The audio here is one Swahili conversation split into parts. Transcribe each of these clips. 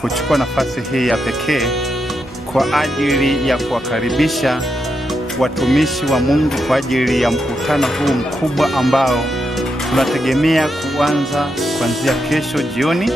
kuchukua nafasi hii ya pekee kwa ajili ya kuwakaribisha watumishi wa Mungu kwa ajili ya mkutano huu mkubwa ambao tunategemea kuanza kuanzia kesho jioni,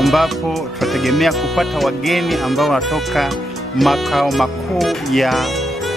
ambapo tunategemea kupata wageni ambao wanatoka makao makuu ya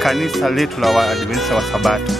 kanisa letu la Waadventista wa Sabato.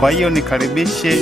Kwa hiyo nikaribishe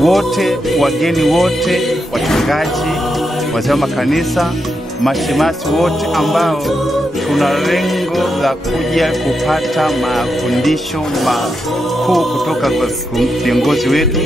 wote, wageni wote, wachungaji, wazee wa makanisa, mashemasi wote ambao tuna lengo la kuja kupata mafundisho makuu kutoka kwa viongozi wetu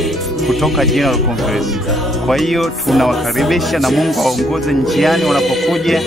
kutoka General Conference. Kwa hiyo tunawakaribisha na Mungu aongoze njiani wanapokuja.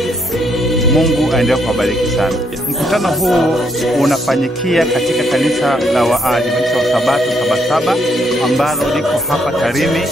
Mungu aendelee kuwabariki sana. Mkutano huu unafanyikia katika kanisa la Waadventista wa Sabato Sabasaba ambalo liko hapa Tarime,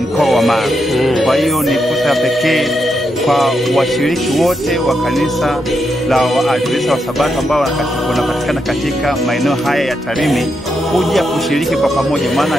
mkoa wa Mara. Kwa hiyo ni fursa ya pekee kwa washiriki wote wa kanisa la Waadventista wa Sabato ambao wanapatikana katika maeneo haya ya Tarime kuja kushiriki kwa pamoja, maana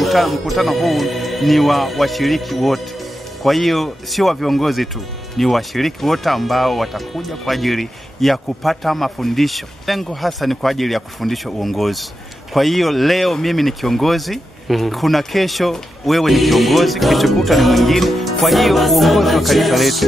mkutano, mkutano huu ni wa washiriki wote. Kwa hiyo sio wa viongozi tu, ni washiriki wote ambao watakuja kwa ajili ya kupata mafundisho. Lengo hasa ni kwa ajili ya kufundishwa uongozi. Kwa hiyo leo mimi ni kiongozi Mm -hmm. Kuna kesho wewe ni kiongozi, kesho kutwa ni mwingine. Kwa hiyo uongozi wa kanisa letu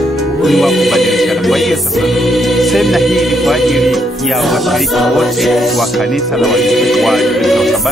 ni wa kubadilishana. Kwa hiyo sasa semina hii ni kwa ajili ya washiriki wote wa kanisa la Waadventista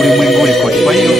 ulimwenguni kote. Kwa hiyo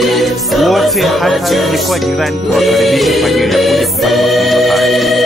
wote, hata mikoa jirani, tuwakaribishe kwa ajili ya kuja kupata mafunzo haya.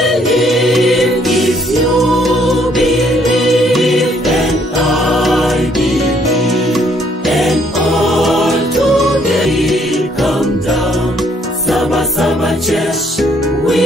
come down. Sabah Sabah Church We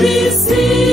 receive.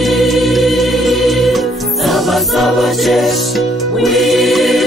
Sabah Sabah Church will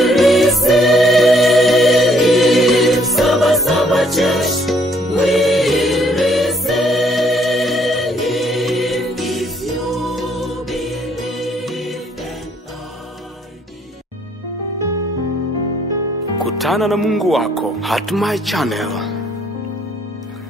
Kutana na Mungu wako. Hatimaye Channel.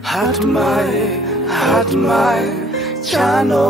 Hatimaye, hatimaye chano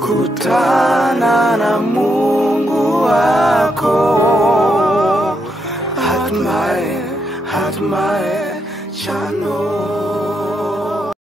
kutana na Mungu wako. Hatimaye, hatimaye chano